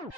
you